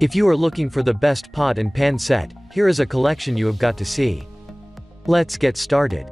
If you are looking for the best pot and pan set, here is a collection you have got to see. Let's get started.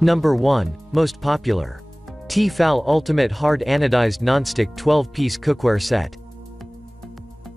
Number 1, Most Popular. T-Fal Ultimate Hard Anodized Nonstick 12-piece cookware set.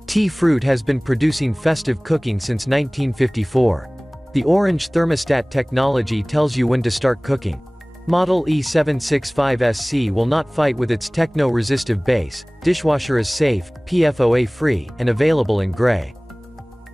T-Fal has been producing festive cooking since 1954. The orange thermostat technology tells you when to start cooking. Model E765SC will not fight with its techno-resistive base, dishwasher is safe, PFOA-free, and available in gray.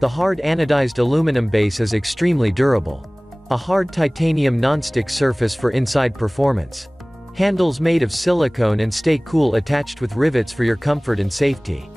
The hard anodized aluminum base is extremely durable. A hard titanium nonstick surface for inside performance. Handles made of silicone and stay cool attached with rivets for your comfort and safety.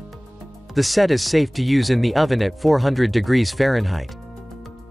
The set is safe to use in the oven at 400 degrees Fahrenheit.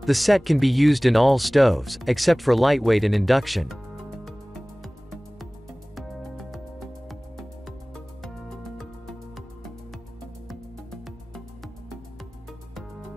The set can be used in all stoves, except for lightweight and induction.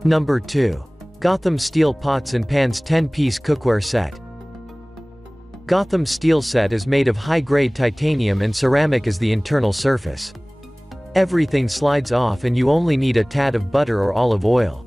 Number 2. Gotham Steel Pots and Pans 10-piece cookware set. Gotham Steel set is made of high-grade titanium and ceramic as the internal surface. Everything slides off and you only need a tad of butter or olive oil.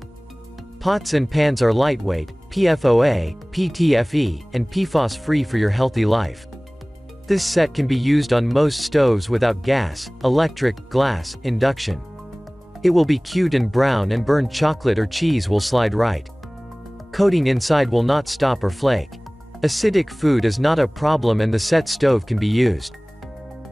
Pots and pans are lightweight, PFOA, PTFE, and PFAS-free for your healthy life. This set can be used on most stoves without gas, electric, glass, induction. It will be cute and brown and burned chocolate or cheese will slide right. Coating inside will not stop or flake. Acidic food is not a problem and the set stove can be used.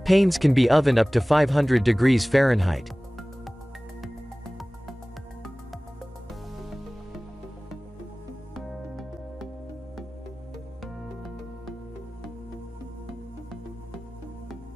Panes can be oven up to 500 degrees Fahrenheit.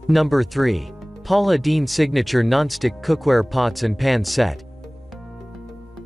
Number 3. Paula Deen Signature Nonstick Cookware Pots and Pans Set.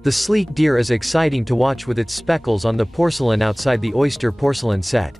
The sleek deer is exciting to watch with its speckles on the porcelain outside the oyster porcelain set.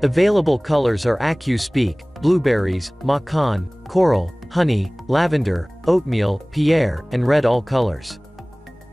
Available colors are AccuSpeak, blueberries, macan, coral, honey, lavender, oatmeal, pierre, and red all colors.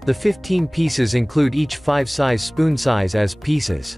The 15 pieces include each 5 size spoon size as pieces.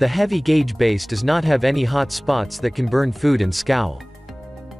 The heavy gauge base does not have any hot spots that can burn food and scowl.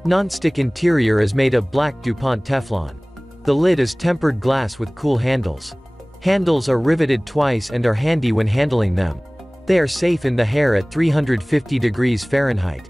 Non-stick interior is made of black DuPont Teflon. The lid is tempered glass with cool handles. Handles are riveted twice and are handy when handling them. They are safe in the hair at 350 degrees Fahrenheit.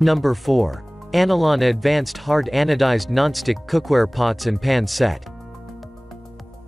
Number 4. Anolon Advanced Hard Anodized Nonstick Cookware Pots and Pan Set.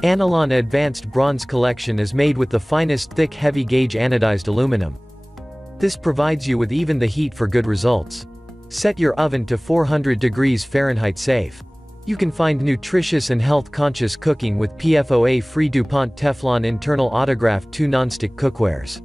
Anolon Advanced Bronze Collection is made with the finest thick heavy gauge anodized aluminum. This provides you with even the heat for good results. Set your oven to 400 degrees Fahrenheit safe. You can find nutritious and health-conscious cooking with PFOA-free DuPont Teflon internal autograph 2 nonstick cookwares.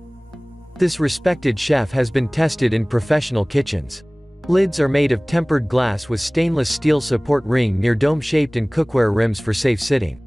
This respected chef has been tested in professional kitchens. Lids are made of tempered glass with stainless steel support ring near dome-shaped and cookware rims for safe sitting.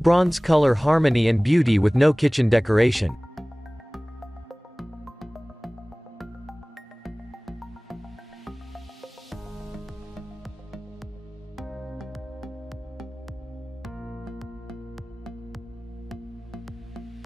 Bronze color harmony and beauty with no kitchen decoration.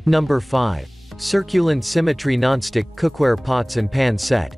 Number 5. Circulon Symmetry Nonstick Cookware Pots and Pan Set.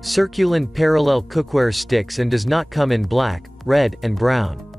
Circulon parallel cookware sticks and does not come in black, red, and brown.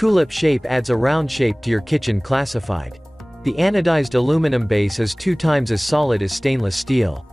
Tulip shape adds a round shape to your kitchen classified. The anodized aluminum base is two times as solid as stainless steel.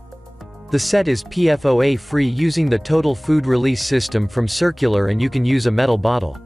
The set is PFOA free using the total food release system from Circulon and you can use a metal bottle.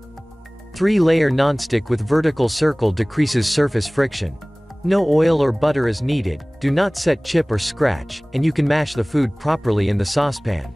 3-layer nonstick with vertical circle decreases surface friction. No oil or butter is needed, do not set chip or scratch, and you can mash the food properly in the saucepan.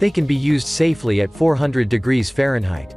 They can be used safely at 400 degrees Fahrenheit.